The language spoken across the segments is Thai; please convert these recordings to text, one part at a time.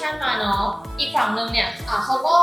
ชั่นมาเนาะ อีกฝั่งหนึ่งเนี่ยอะเขาก็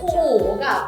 คู่หูกับ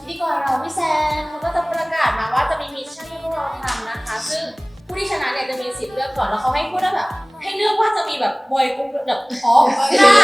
พิธีกรเราพี่แซนเขาก็จะประกาศมาว่าจะมีมิชชั่นให้พวกเราทำนะคะ ซึ่งผู้ที่ชนะเนี่ยจะมีสิทธิ์เลือกก่อนแล้วเขาให้พูดว่าแบบ ให้เลือกว่าจะมีแบบบอยกรุ๊ปแบบอ๋อหน้า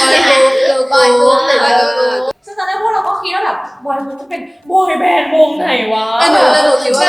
บอยกรุ๊ปหรือว่าซึ่งตอนแรกพวกเราก็คิดว่าแบบบอยมันจะเป็นบอยแบนด์วงไหนวะแต่หนูแต่หนูคิดว่า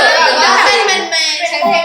ใช่เป็นแมนใช้เพล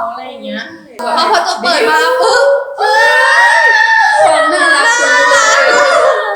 อเปล่าอะไรอย่างเงี้ยพอพอจะเปิดมาปุ๊บความน่ารักสุดเลย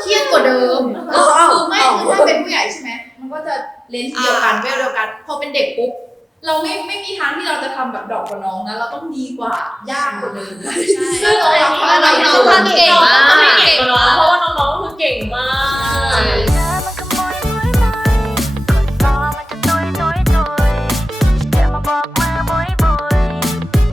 เครียดกว่าเดิมเออเอาคือไม่คือถ้าเป็นผู้ใหญ่ใช่ไหมมันก็จะเลนส์เดียวกันเวลเดียวกัน พอเป็นเด็กปุ๊บเราไม่ไม่มีทางที่เราจะทำแบบดอกกว่าน้องนะเราต้องดีกว่า ยากกว่าเดิมใช่ซึ่งเราเราเราเราเก่งมากไม่เก่งกว่าน้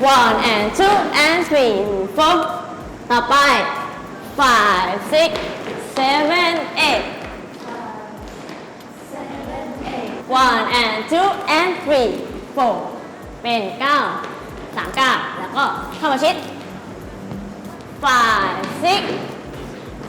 one and two and three, four ต่อไป five, six, seven, eight, one and two and three, four เป็นเก้าสามเก้าแล้วก็เข้ามาชิด five, six,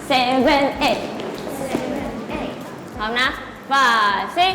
seven, eight พร้อมนะ five, six,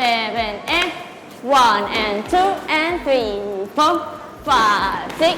seven, eight, one and two and three, four, five, six,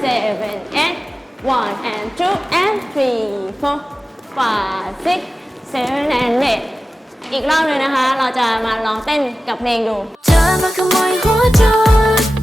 seven, eight. One and two and three, four, five, six, seven and eight. อีกรอบเลยนะคะ เราจะมาลองเต้นกับเพลงดู เธอมาขโมยหัวใจ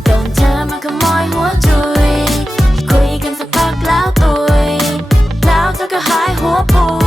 โดนเธอมาขโมยหัวจุยคุยกันสักพักแล้วตุยแล้วเธอก็หายหัวปวด